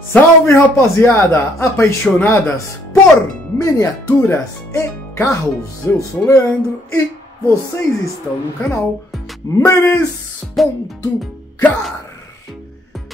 Salve rapaziada, apaixonadas por miniaturas e carros. Eu sou o Leandro e vocês estão no canal Minis.car.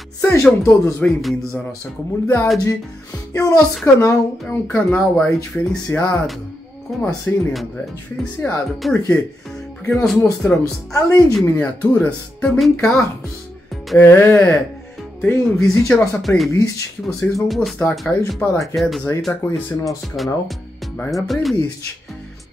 Sejam todos bem-vindos à nossa comunidade e o nosso canal é um canal aí diferenciado. Como assim, Leandro? É diferenciado. Por quê? Porque nós mostramos, além de miniaturas, também carros. É, tem, visite a nossa playlist que vocês vão gostar. Caiu de paraquedas aí, tá conhecendo o nosso canal? Vai na playlist.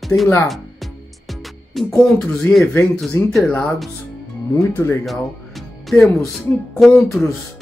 Tem lá encontros e eventos em Interlagos, muito legal temos encontros,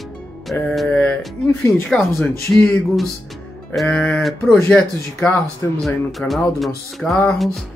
é, enfim, de carros antigos, é, projetos de carros temos aí no canal dos nossos carros.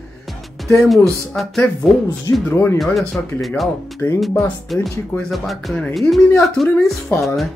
Temos até voos de drone, olha só que legal. Tem bastante coisa bacana. E miniatura nem se fala, né?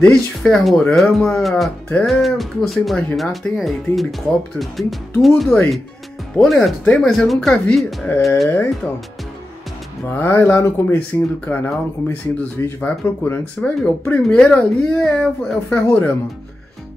Desde ferrorama até o que você imaginar tem aí. Tem helicóptero, tem tudo aí. Pô, Leandro, tem, mas eu nunca vi. É, então. Vai lá no comecinho do canal, no comecinho dos vídeos, vai procurando que você vai ver. O primeiro ali é, é o ferrorama.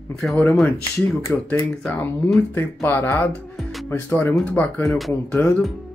Um ferrorama antigo que eu tenho, que tá há muito tempo parado. Uma história muito bacana eu contando.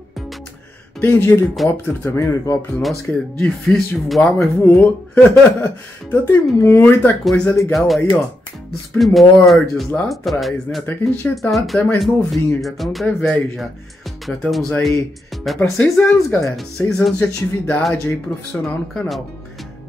Tem de helicóptero também, um helicóptero nosso que é difícil de voar, mas voou. então tem muita coisa legal aí, ó. Dos primórdios lá atrás, né? Até que a gente tá até mais novinho, já estamos até velho já. Já estamos aí. Vai para seis anos, galera. Seis anos de atividade aí profissional no canal.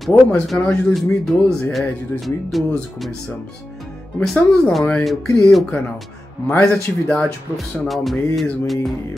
Pô, mas o canal é de 2012. É, de 2012 começamos. Começamos não, né? Eu criei o canal. Mais atividade profissional mesmo e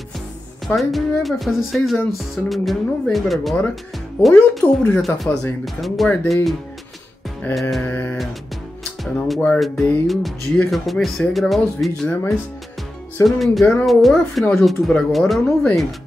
faz, é, vai fazer seis anos, se eu não me engano, em novembro agora. Ou em outubro já tá fazendo, que eu não guardei. É, eu não guardei o dia que eu comecei a gravar os vídeos, né? Mas se eu não me engano, ou é final de outubro agora ou novembro.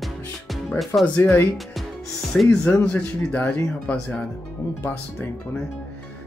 Vai fazer aí seis anos de atividade, hein, rapaziada? Como passa o tempo, né?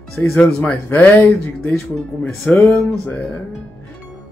Seis anos mais velho, desde quando começamos, é...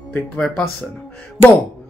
O tempo vai passando. Bom,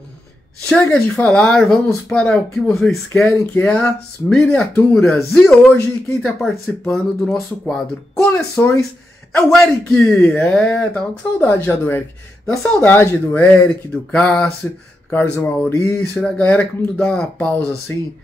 chega de falar, vamos para o que vocês querem, que é as miniaturas. E hoje, quem está participando do nosso quadro Coleções é o Eric! É, tava com saudade já do Eric. Da saudade do Eric, do Cássio, do Carlos Maurício, da galera que quando dá uma pausa assim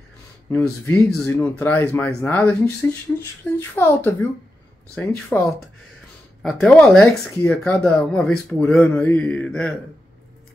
nos vídeos e não traz mais nada, a gente sente, a gente, a gente falta, viu? Sente falta. Até o Alex, que a cada uma vez por ano aí, né,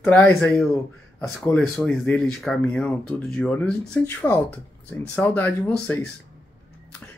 traz aí o, as coleções dele de caminhão, tudo de ônibus, a gente sente falta. Sente saudade de vocês.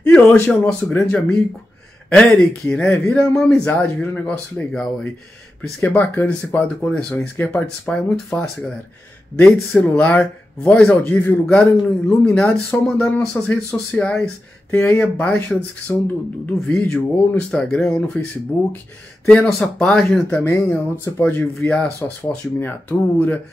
E hoje é o nosso grande amigo Eric, né? Vira uma amizade, vira um negócio legal aí. Por isso que é bacana esse quadro de conexões. Quer participar é muito fácil, galera. Deite celular, voz audível, lugar iluminado e só mandar nas nossas redes sociais. Tem aí abaixo na descrição do, do, do, vídeo, ou no Instagram, ou no Facebook. Tem a nossa página também, onde você pode enviar suas fotos de miniatura,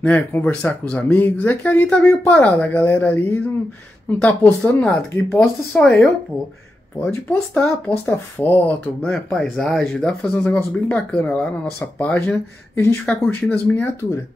né? Conversar com os amigos. É que ali tá meio parado, a galera ali não, não tá postando nada. Quem posta só eu, pô. Pode postar, posta foto, né, paisagem, dá pra fazer uns negócios bem bacana lá na nossa página e a gente ficar curtindo as miniaturas.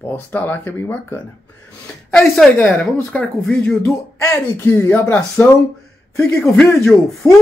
Posta lá que é bem bacana. É isso aí, galera. Vamos ficar com o vídeo do Eric. Abração. Fiquem com o vídeo. Fui!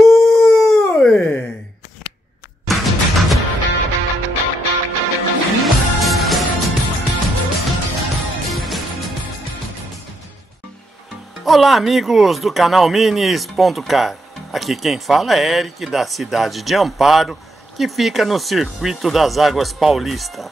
Olá, amigos do canal Minis.car. Aqui quem fala é Eric, da cidade de Amparo, que fica no Circuito das Águas Paulista.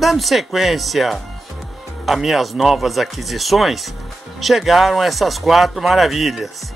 Dando sequência a minhas novas aquisições, chegaram essas quatro maravilhas.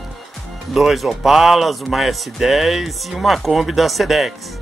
Dois Opalas, uma S10 e uma Kombi da Sedex.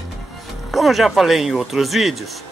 Como eu já falei em outros vídeos,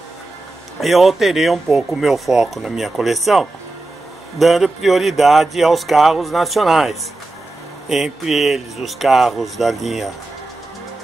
eu alterei um pouco o meu foco na minha coleção, dando prioridade aos carros nacionais entre eles os carros da linha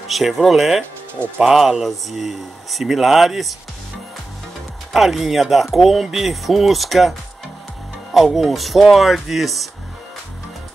Chevrolet, Opalas e similares, a linha da Kombi, Fusca, alguns Fords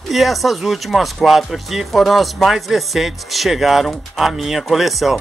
e essas últimas quatro aqui foram as mais recentes que chegaram à minha coleção,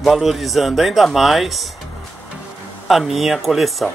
valorizando ainda mais a minha coleção.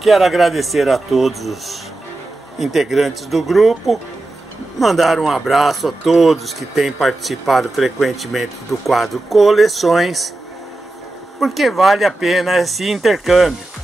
Quero agradecer a todos os integrantes do grupo mandar um abraço a todos que têm participado frequentemente do quadro Coleções, porque vale a pena esse intercâmbio.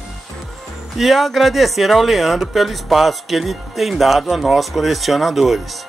E agradecer ao Leandro pelo espaço que ele tem dado a nós colecionadores.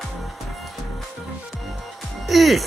E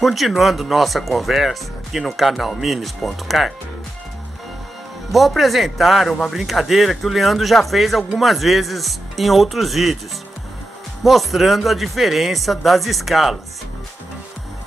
continuando nossa conversa aqui no canal Minis.car, vou apresentar uma brincadeira que o Leandro já fez algumas vezes em outros vídeos mostrando a diferença das escalas.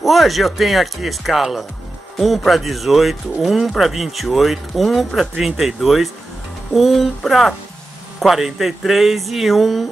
Hoje eu tenho aqui a escala 1 para 18, 1 para 28, 1 para 32, 1 para 43 e 1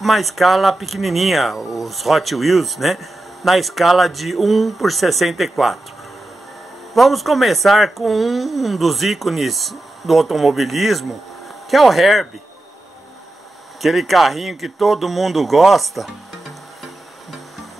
uma escala pequenininha, os Hot Wheels, né? Na escala de 1 por 64. Vamos começar com um dos ícones do automobilismo, que é o Herbie. Aquele carrinho que todo mundo gosta,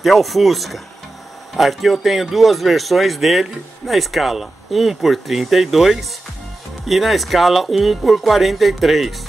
que é o Fusca. Aqui eu tenho duas versões dele na escala 1 por 32 e na escala 1 por 43.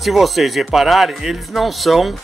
Se vocês repararem, eles não são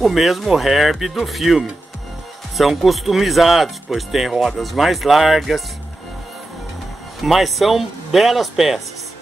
o mesmo Herb do filme. São customizados, pois tem rodas mais largas, mas são belas peças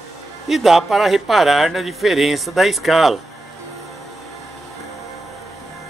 e dá para reparar na diferença da escala.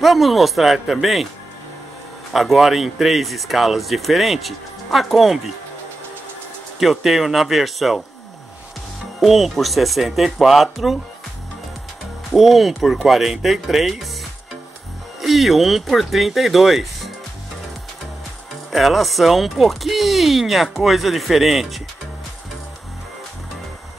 Vamos mostrar também, agora em três escalas diferentes, a Kombi, que eu tenho na versão 1 por 64, 1 por 43 e 1 por 32. Elas são um pouquinho coisa diferente.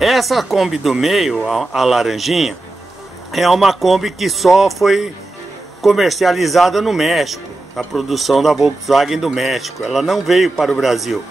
Essa Kombi do meio, a, a laranjinha, é uma Kombi que só foi comercializada no México, a produção da Volkswagen do México. Ela não veio para o Brasil.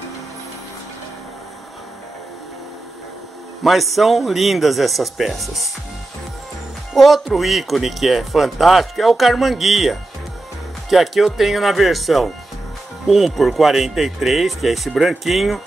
Mas são lindas essas peças. Outro ícone que é fantástico é o Carmanguia, que aqui eu tenho na versão 1 por 43, que é esse branquinho,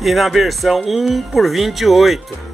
e na versão 1 por 28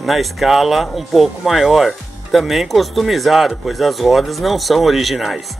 na escala um pouco maior, também customizado, pois as rodas não são originais.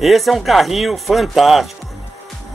Esse é um carrinho fantástico.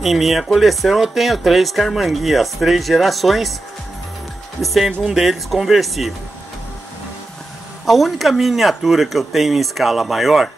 Em minha coleção eu tenho três Carmanguias, três gerações, sendo um deles conversível. A única miniatura que eu tenho em escala maior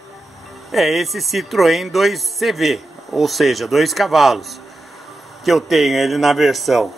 é esse Citroën 2CV, ou seja, dois cavalos que eu tenho ele na versão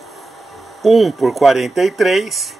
1 por 43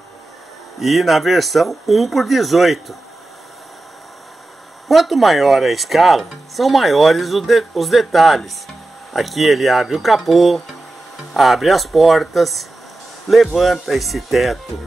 e na versão 1 por 18. Quanto maior a escala, são maiores os detalhes. Aqui ele abre o capô, abre as portas, levanta esse teto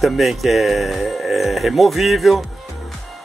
também que é, é removível.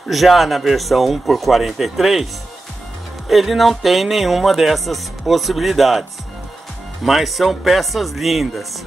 Já na versão 1 por 43, ele não tem nenhuma dessas possibilidades mas são peças lindas.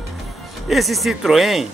Esse Citroën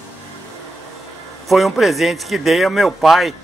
foi um presente que dei ao meu pai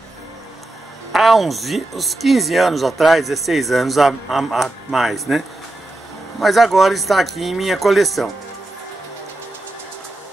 há uns, uns 15 anos atrás, 16 anos a, a, a mais, né? Mas agora está aqui em minha coleção.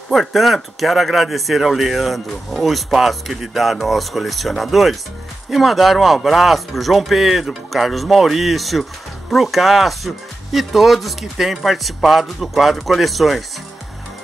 Portanto, quero agradecer ao Leandro o espaço que ele dá a nós colecionadores e mandar um abraço para o João Pedro, para o Carlos Maurício, para o Cássio e todos que têm participado do quadro Coleções,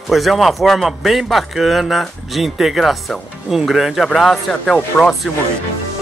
pois é uma forma bem bacana de integração. Um grande abraço e até o próximo vídeo.